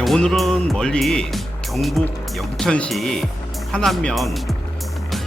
오늘은 멀리 경북 영천시 화남면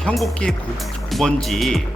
형곡기 9번지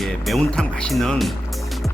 예, 매운탕 맛있는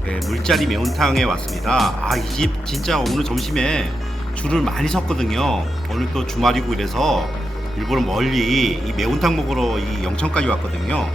예, 물짜리 매운탕에 왔습니다. 아, 이 집 진짜 오늘 점심에 줄을 많이 섰거든요. 오늘 또 주말이고 이래서 일부러 멀리 이 매운탕 먹으러 이 영천까지 왔거든요.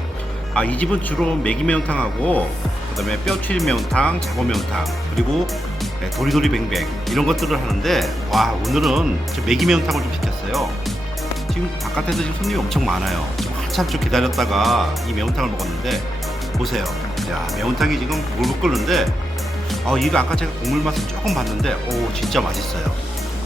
아, 이 집은 주로 매기 매운탕하고 그다음에 뼈추리 매운탕, 잡어 매운탕 그리고 네, 도리도리 뱅뱅 이런 것들을 하는데 와 오늘은 저 매기 매운탕을 좀 시켰어요. 지금 바깥에서 지금 손님이 엄청 많아요. 지금 한참 좀 기다렸다가 이 매운탕을 먹었는데 보세요. 야 매운탕이 지금 물불 끓는데 아 이거 아까 제가 국물 맛을 조금 봤는데 오 진짜 맛있어요.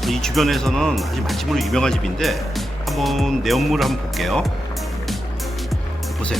이 주변에서는 아주 맛집으로 유명한 집인데 한번 내용물을 한번 볼게요. 보세요.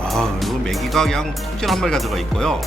아, 이거 메기가 그냥 통째로 한 마리가 들어가 있고요.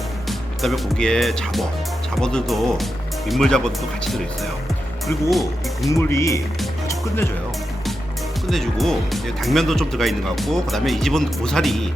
그다음에 고기에 잡어, 잡어들도 민물 잡어들도 같이 들어있어요. 그리고 이 국물이 아주 끝내줘요. 끝내주고 당면도 좀 들어가 있는 것 같고 그다음에 이 집은 고사리,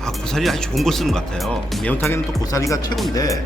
아 고사리 아주 좋은 거 쓰는 것 같아요. 매운탕에는 또 고사리가 최고인데,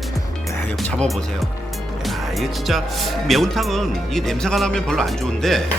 야 여기 잡어 보세요. 야 이게 진짜 매운탕은 이게 냄새가 나면 별로 안 좋은데,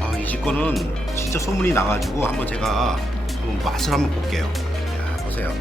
아 이집 거는 진짜 소문이 나가지고 한번 제가 한번 맛을 한번 볼게요. 야 보세요.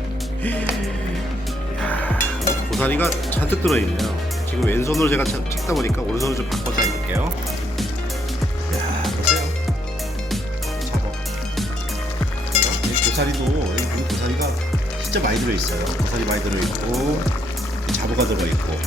야 고사리가 잔뜩 들어있네요. 지금 왼손으로 제가 차- 찍다 보니까 오른손으로 좀 바꿔서 해볼게요. 야 보세요. 잡어. 고사리도 여기 고사리가 진짜 많이 들어있어요. 고사리 많이 들어있고 잡어가 들어있고. 야,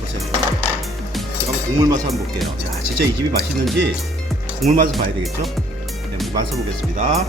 보세요. 한번 국물 맛을 한번 볼게요. 자, 진짜 이 집이 맛있는지 국물 맛을 봐야 되겠죠? 네, 맛을 보겠습니다.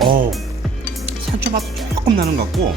어, 산초 맛도 조금 나는 것 같고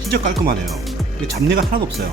진짜 깔끔하네요. 근데 잡내가 하나도 없어요.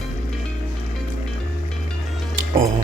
어,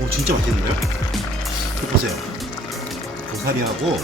오, 진짜 맛있는데요? 보세요. 고사리하고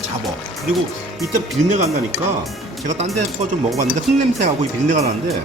잡어 그리고 일단 비린내가 안 나니까 제가 딴 데서 좀 먹어봤는데 흙냄새하고 이 비린내가 나는데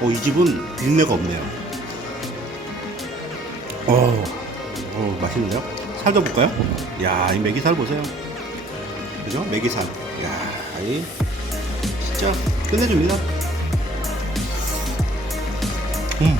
어, 이 집은 비린내가 없네요. 어, 어 맛있는데요? 살도 볼까요? 야, 이 메기살 보세요. 그죠? 메기살. 야, 이 진짜 끝내줍니다. 음,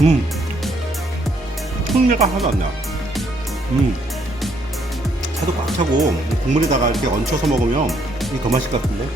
음, 흙내가 하나도 안 나. 음, 차도 꽉 차고 국물에다가 이렇게 얹혀서 먹으면 이게 더 맛있을 것 같은데.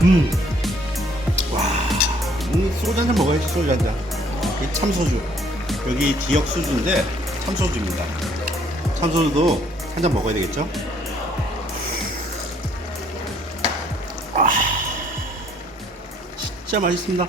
음, 와, 음, 소주 한 잔 먹어야지 소주 한 잔. 이 참소주. 여기 지역 수주인데 참소주입니다. 참소주도 한 잔 먹어야 되겠죠? 진짜 맛있습니다.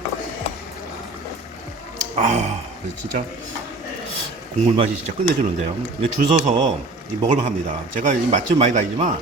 아, 진짜 국물 맛이 진짜 끝내주는데요. 근데 줄 서서 이 먹을만 합니다. 제가 이 맛집 많이 다니지만,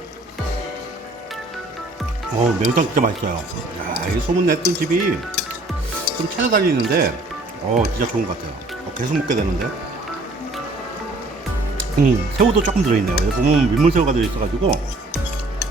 어, 매운탕 진짜 맛있어요. 야, 이 소문 냈던 집이 좀 찾아다니는데, 어, 진짜 좋은 것 같아요. 어, 계속 먹게 되는데. 음, 새우도 조금 들어있네요. 여기 보면 민물새우가 들어있어가지고,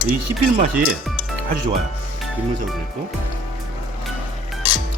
이 씹히는 맛이 아주 좋아요. 민물새우 들어있고.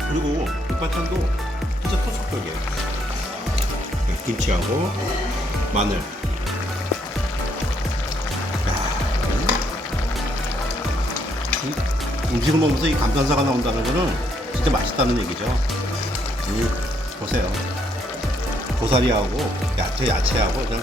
그리고 밑반찬도 진짜 토속적이에요. 네, 김치하고 마늘. 야, 이 음식을 먹으면서 이 감탄사가 나온다는 거는 진짜 맛있다는 얘기죠. 이, 보세요. 고사리하고 야채, 야채하고 그냥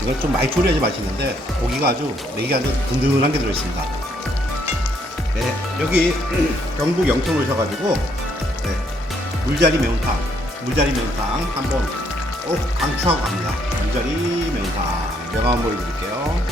이걸 좀 많이 조리해야지 맛있는데 고기가 아주 메기가 아주 든든한 게 들어있습니다. 네, 여기 경북 영천 오셔가지고 네, 물자리 매운탕, 물자리 매운탕 한번 꼭 강추하고 갑니다. 물자리 매운탕 명함 한번 보여드릴게요.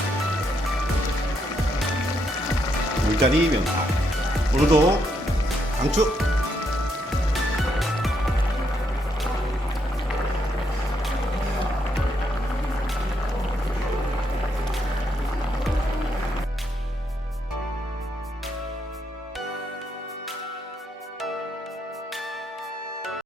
물자리 매운탕 오늘도 강추